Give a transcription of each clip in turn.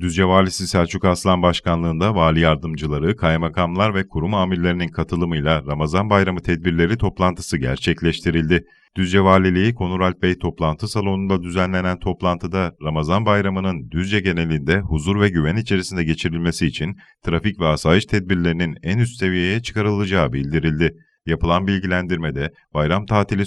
Düzce Valisi Selçuk Aslan Başkanlığında vali yardımcıları, kaymakamlar ve kurum amirlerinin katılımıyla Ramazan Bayramı tedbirleri toplantısı gerçekleştirildi. Düzce Valiliği Konur Alp Bey toplantı salonunda düzenlenen toplantıda Ramazan Bayramı'nın Düzce genelinde huzur ve güven içerisinde geçirilmesi için trafik ve asayiş tedbirlerinin en üst seviyeye çıkarılacağı bildirildi. Yapılan bilgilendirmede bayram tatili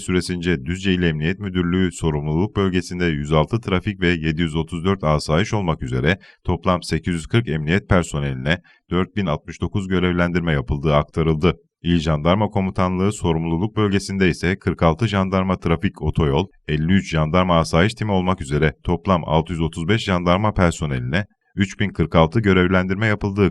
süresince Düzce İl Emniyet Müdürlüğü sorumluluk bölgesinde 106 trafik ve 734 asayiş olmak üzere toplam 840 emniyet personeline 4069 görevlendirme yapıldığı aktarıldı. İl Jandarma Komutanlığı sorumluluk bölgesinde ise 46 jandarma trafik otoyol, 53 jandarma asayiş timi olmak üzere toplam 635 jandarma personeline 3046 görevlendirme yapıldığı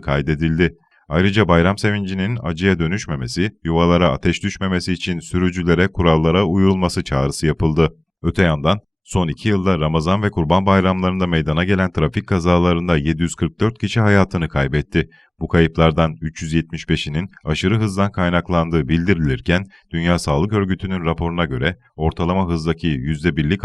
kaydedildi. Ayrıca bayram sevincinin acıya dönüşmemesi, yuvalara ateş düşmemesi için sürücülere kurallara uyulması çağrısı yapıldı. Öte yandan son iki yılda Ramazan ve Kurban bayramlarında meydana gelen trafik kazalarında 744 kişi hayatını kaybetti. Bu kayıplardan 375'inin aşırı hızdan kaynaklandığı bildirilirken, Dünya Sağlık Örgütü'nün raporuna göre ortalama hızdaki %1'lik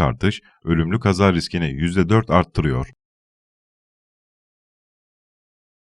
artış ölümlü kaza riskini %4 arttırıyor.